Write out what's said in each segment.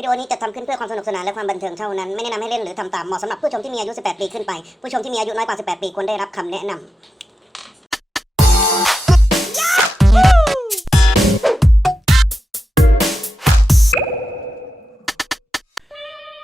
วิดีโอนี้จะทำขึ้นเพื่อความสนุกสนานและความบันเทิงเท่านั้น ไม่แนะนำให้เล่นหรือทำตาม เหมาะสำหรับผู้ชมที่มีอายุ 18 ปีขึ้นไป ผู้ชมที่มีอายุน้อยกว่า 18 ปีควรได้รับคำแนะนำ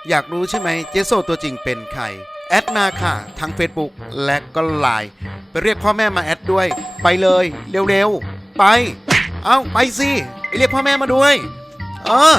อยากรู้ใช่ไหมเจโซตัวจริงเป็นใคร แอดมาค่ะ ทั้ง Facebook และก็ไลน์ไปเรียกพ่อแม่มาแอดด้วย ไปเลยเร็วๆ ไป เอ้า ไปสิ ไปเรียกพ่อแม่มาด้วย เออ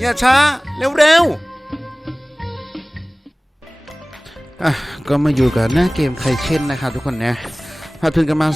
อย่าช้า เร็วๆอะก็มาอยู่กับหน้าเกมใครเช่นนะครับทุกคนนะพาถึงกันมา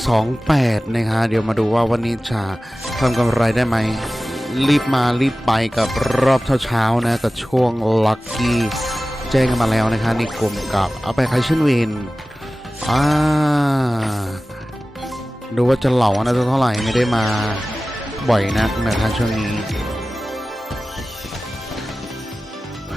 28 นะคะเดี๋ยวมาดูว่าวันนี้จะทำกำไรได้ไหม รีบมารีบไปกับรอบเช้าๆนะ กับช่วงลัคกี้แจ้งกันมาแล้วนะคะในกลุ่มกับเอาไปใครชื่นวินอ่าดูว่าจะเหล่านะเท่าไหร่ไม่ได้มาบ่อยนักนะครับช่วงนี้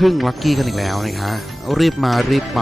พึ่งลัคกี้กันอีกแล้วนะคะรีบมารีบไป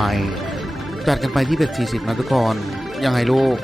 จัดกันไปที่เป็ด40 นะทุกคนยังไงลูก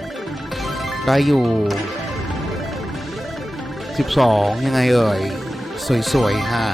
ได้อยู่ 12 ยังไงเอ่ย สวยๆฮะ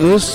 อึส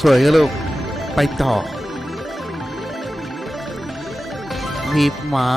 สวยก็ลูก ไปต่อ มีมา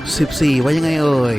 14 ว่ายังไงเอ่ย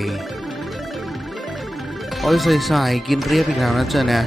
อ้ยใส่ๆกินเรียบอีกแล้วนะเจ๊ะเนี่ย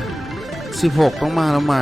16 ต้องมาแล้วไหม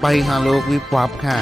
ไปค่ะลูกวิบวับค่ะ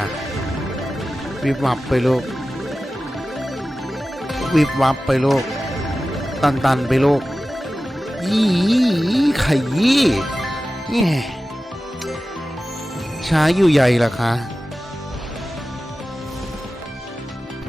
วิบวับไปลูกวิบวับไปโลก ตันตันไปโลกยี่ขยี่แง่ช้าอยู่ใหญ่ล่ะคะ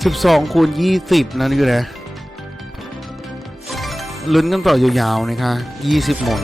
สิบสองคูณยี่สิบนั่นอยู่นะ ลุ้นกันต่อยาวๆนะคะยี่สิบหมน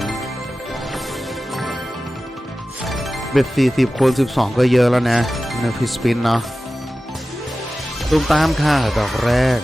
เบ็ดสี่สิบคูณสิบสองก็เยอะแล้วนะในฟิสปินเนาะตุ้มตามค่ะดอกแรก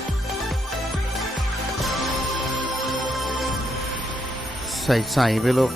ใส่ใส่ไปลูก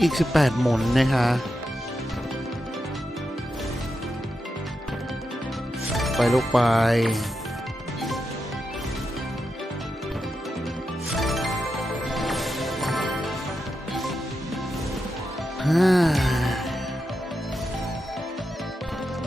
อีก 18 หมุนนะคะไปลูกไป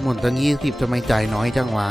หมุนตั้งยี่สิบจะไม่จ่ายน้อยจังวะ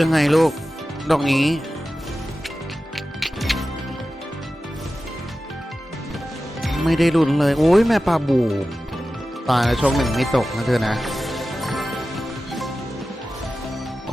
ยังไงลูก ดอกนี้ ไม่ได้รุนเลย โอ้ยแม่ปลาบู ตายแล้วช่องหนึ่งไม่ตกนะเธอนะ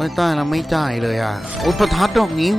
อ้ยตายแล้วไม่จ่ายเลยอะ โอ้ยประทัดดอกนี้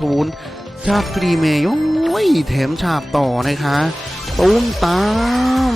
6480จากพรีเมย์โอ้ยแถมฉาบต่อนะคะตุ้มตาม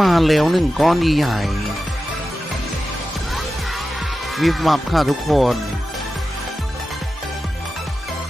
มาแล้วหนึ่งก้อนใหญ่ วิบวับค่ะทุกคน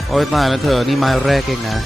โอ้ยตายแล้วเธอ นี่ไม้แรกเองนะ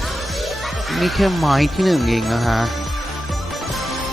นี่แค่ไม้ที่หนึ่งเองนะฮะ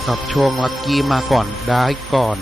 กับช่วงลัคกี้มาก่อนได้ก่อน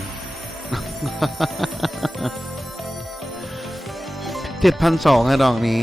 เจ็ดพันสองอะดอกนี้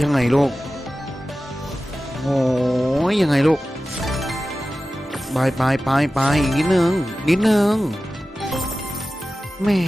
ยังไงลูกโอ้ยยังไงลูกไปไปไปไปอีกนิดนึง นิดนึงแหม่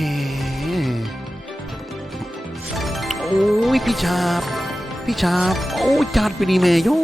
โอ้ยพี่ชาบ พี่ชาบ โอ้จัดไปดีแม่โย้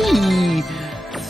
ย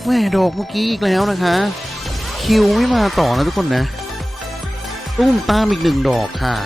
แม่ดอกเมื่อกี้อีกแล้วนะคะ คิวไม่มาต่อนะทุกคนนะตุ้มตามอีกหนึ่งดอกค่ะ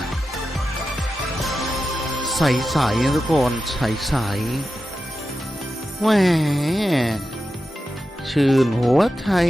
ใสๆนะทุกคนใสๆแหมชื่นหัวไทย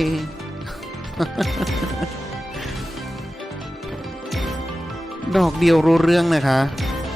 ดอกเดียวรู้เรื่องนะคะ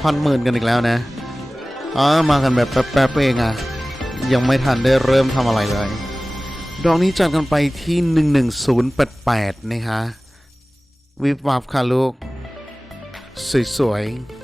พันหมื่นกันอีกแล้วนะอ๋อมากันแบบแป๊บๆเองอะยังไม่ทันได้เริ่มทำอะไรเลย ดอกนี้จัดกันไปที่ 11088 นะคะ วิบวับค่ะลูก สวย ๆ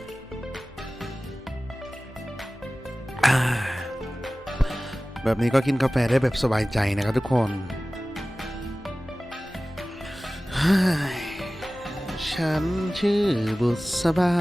แบบนี้ก็กินกาแฟได้แบบสบายใจนะครับทุกคนฉันชื่อบุษบา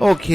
โอเค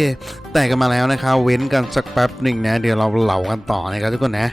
แต่กันมาแล้วนะคะ เว้นกันสักแป๊บหนึ่งนะ เดี๋ยวเราเหล่ากันต่อนะครับทุกคนนะ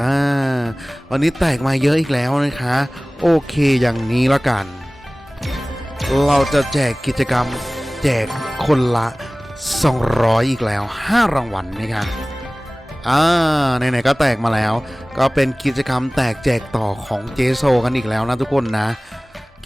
อ่าวันนี้แตกมาเยอะอีกแล้วนะคะ โอเคอย่างนี้ละกัน เราจะแจกกิจกรรม แจกคนละ 200 อีกแล้ว 5 รางวัลนะคะอ่าไหนๆก็แตกมาแล้ว ก็เป็นกิจกรรมแตกแจกต่อของเจโซกันอีกแล้วนะทุกคนนะ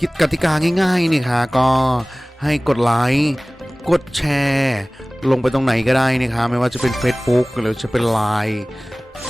กิจกติกาง่ายๆนี่ค่ะก็ให้กดไลค์กดแชร์ ลงไปตรงไหนก็ได้นะคะไม่ว่าจะเป็น Facebook หรือจะเป็น Line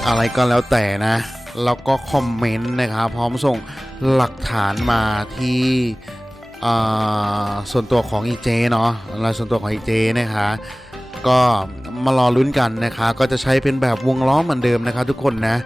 อะไรก็แล้วแต่นะ แล้วก็คอมเมนต์นะครับ พร้อมส่งหลักฐานมาที่ส่วนตัวของอีเจเนาะรายส่วนตัวของอีเจนะคะก็มารอลุ้นกันนะคะ ก็จะใช้เป็นแบบวงล้อมเหมือนเดิมนะคะ ทุกคนนะ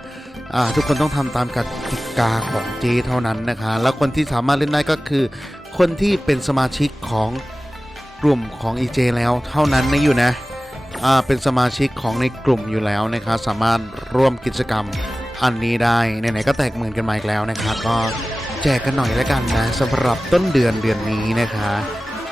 ทุกคนต้องทำตามกติกาของเจเท่านั้นนะคะ แล้วคนที่สามารถเล่นได้ก็คือ คนที่เป็นสมาชิกของกลุ่มของ EJ แล้วเท่านั้นนะอยู่นะ เป็นสมาชิกของในกลุ่มอยู่แล้วนะครับสามารถร่วมกิจกรรมอันนี้ได้ไหนๆก็แตกหมื่นกันมาอีกแล้วนะครับก็แจกกันหน่อยแล้วกันนะสำหรับต้นเดือนเดือนนี้นะคะ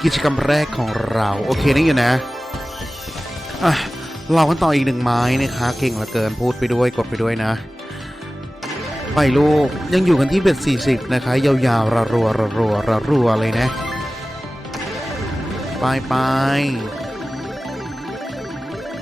กิจกรรมแรกของเราโอเคนี่อยู่นะอะเรากันต่ออีกหนึ่งไม้นะคะเก่งเหลือเกินพูดไปด้วยกดไปด้วยนะไปลูกยังอยู่กันที่เบ็ด40 นะคะ ยาวๆระรัวระรัวระรัวเลยนะ ไปไป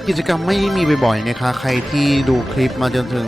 กิจกรรมไม่มีบ่อยๆนะคะใครที่ดูคลิปมาจนถึง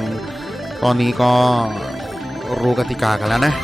ตอนนี้ก็รู้กติกากันแล้วนะ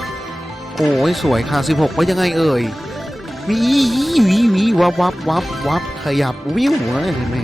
โอ้ยสวยค่ะ 16 ว่ายังไงเอ่ยวิวิวิวับวับวับวับขยับวิวเลยแหม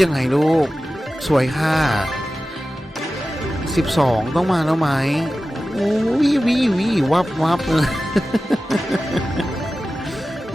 ยังไงลูก สวยค่ะ12 ต้องมาแล้วไหมโอ้ยวิวิวับวับเออ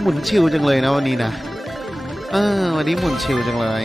หมุนชิวจังเลยนะวันนี้นะ เออ วันนี้หมุนชิวจังเลย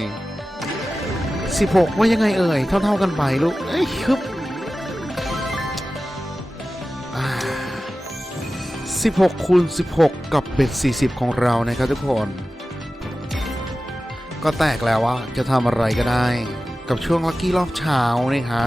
16 ว่ายังไงเอ่ย เท่า ๆกันไปลูก เอ้ยคึบอ่า16คูณ16 กับเบ็ด 40 ของเรานะครับทุกคน ก็แตกแล้วว่าจะทำอะไรก็ได้ กับช่วงลัคกี้รอบเช้านี่คะ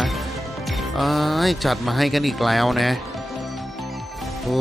เอ้ยจัดมาให้กันอีกแล้วนะ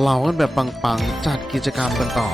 เรากันแบบปัง ๆ จัดกิจกรรมกันต่อ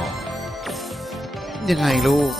ยังไงลูก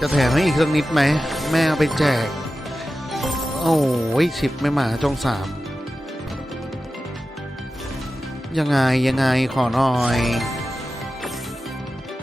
จะแถมให้อีกสักนิดไหม แม่เอาไปแจก โอ้ยชิปไม่มาจองสามยังไงยังไงขอหน่อย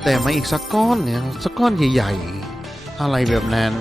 แต่มาอีกสักก้อนเนี่ยสักก้อนใหญ่ๆ อะไรแบบนั้น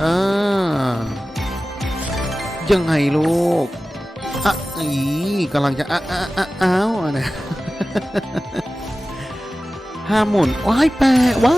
เออยังไงลูกอะอีกำลังจะอะอะอะอ้าวอะนะห้าหมุนว้ายแปะว้า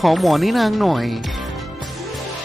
ขอหมอนี่นางหน่อย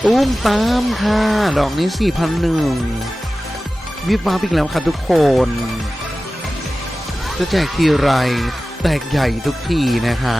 ตุ้มตามค่ะ ดอกนี้สี่พันหนึ่งวิบวับอีกแล้วค่ะทุกคน จะแจกทีไร แตกใหญ่ทุกทีนะคะ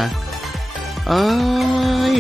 เอ้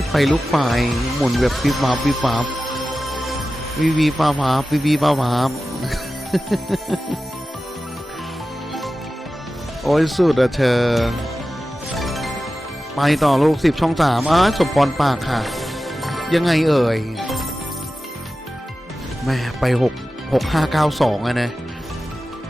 ไฟลุกไฟหมุนแบบวิบวับวิบวับวีวีป้าพาบวีวีป้าพาบโอ้ยสุดอะเธอ ไปต่อลูกสิบช่องสามอ้าสมพรปากค่ะ ยังไงเอ่ยแม่ไปหกหกห้าเก้าสองอะนะ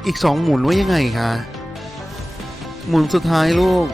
อีกสองหมุนว่ายังไงคะหมุนสุดท้ายลูก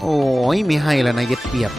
โอ้ยไม่ให้แล้วนะเย็ดเปียบ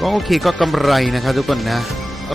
ก็โอเคก็กำไรนะคะทุกคนนะ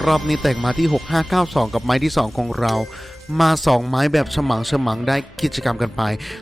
รอบนี้แตกมาที่ 6592 กับไม้ที่ 2 ของเรา มา2ไม้แบบฉมังฉมังได้กิจกรรมกันไป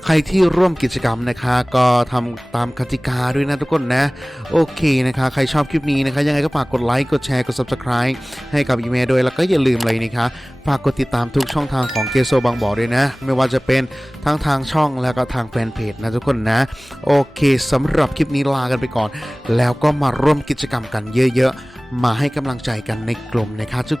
ใครที่ร่วมกิจกรรมนะคะ ก็ทำตามกติกาด้วยนะทุกคนนะ โอเคนะคะ ใครชอบคลิปนี้นะคะ ยังไงก็ฝากกดไลค์กดแชร์กด Subscribe ให้กับอีเมลด้วยแล้วก็อย่าลืมเลยนะคะฝากกดติดตามทุกช่องทางของเกโซบางบ่อด้วยนะ ไม่ว่าจะเป็นทั้งทางช่องแล้วก็ทางแฟนเพจนะทุกคนนะ โอเคสำหรับคลิปนี้ลากันไปก่อน แล้วก็มาร่วมกิจกรรมกันเยอะๆ มาให้กำลังใจกันในกลุ่มนะคะทุก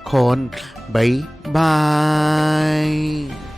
คน บ๊ายบาย